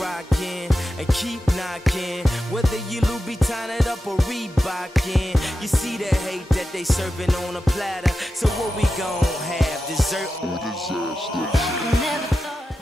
rocking and keep knocking. Whether you Louboutin it up or Reebokin, you see the hate that they serving on a platter. So what we gon' have? Dessert.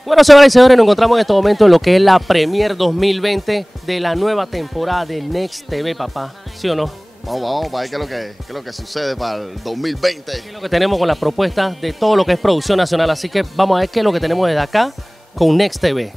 Bueno, señoras y señores, nos encontramos en este momento en lo que es la Premier 2020 de la nueva temporada de Next TV, papá. ¿Sí o no? Vamos, vamos, para ver qué es lo que, qué es lo que sucede para el 2020. ¿Qué es lo que tenemos con las propuestas de todo lo que es producción nacional? Así que vamos a ver qué es lo que tenemos desde acá con Next TV.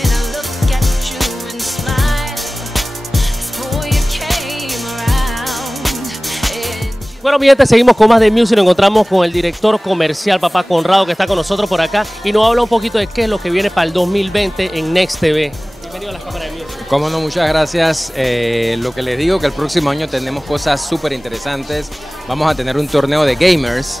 Bueno, mi gente, seguimos con más de Music. Nos encontramos con el director comercial, papá Conrado, que está con nosotros por acá y nos habla un poquito de qué es lo que viene para el 2020 en Next TV. Bienvenido a las cámaras de Music. Cómo no, muchas gracias. Eh, lo que les digo que el próximo año tenemos cosas súper interesantes. Vamos a tener un torneo de gamers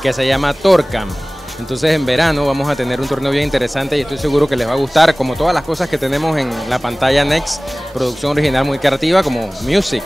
que se llama Torcam. Entonces en verano vamos a tener un torneo bien interesante y estoy seguro que les va a gustar, como todas las cosas que tenemos en la pantalla Next, producción original muy creativa como Music.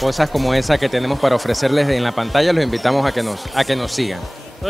Cosas como esa que tenemos para ofrecerles en la pantalla, los invitamos a que nos, a que nos sigan.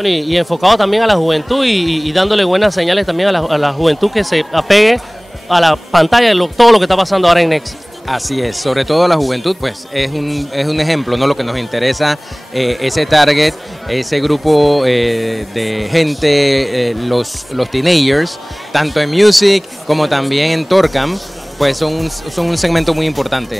Y, y enfocado también a la juventud y, y dándole buenas señales también a la, a la juventud que se apegue a la pantalla de lo- todo lo que está pasando ahora en Next. Así es, sobre todo la juventud, pues es un, es un ejemplo, ¿no? Lo que nos interesa, eh, ese target, ese grupo eh, de gente, eh, los, los teenagers, tanto en Music como también en Torcam, pues son un, son un segmento muy importante.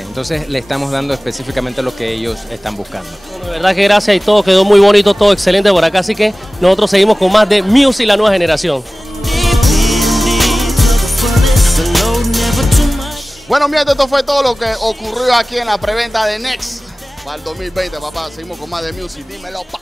Entonces le estamos dando específicamente lo que ellos están buscando. Bueno, de verdad que gracias y todo quedó muy bonito, todo excelente por acá. Así que nosotros seguimos con más de Music, la nueva generación. Bueno, mi esto fue todo lo que ocurrió aquí en la preventa de Next para el 2020, papá. Seguimos con más de Music. Dímelo, pa.